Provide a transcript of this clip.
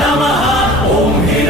नमः। ओ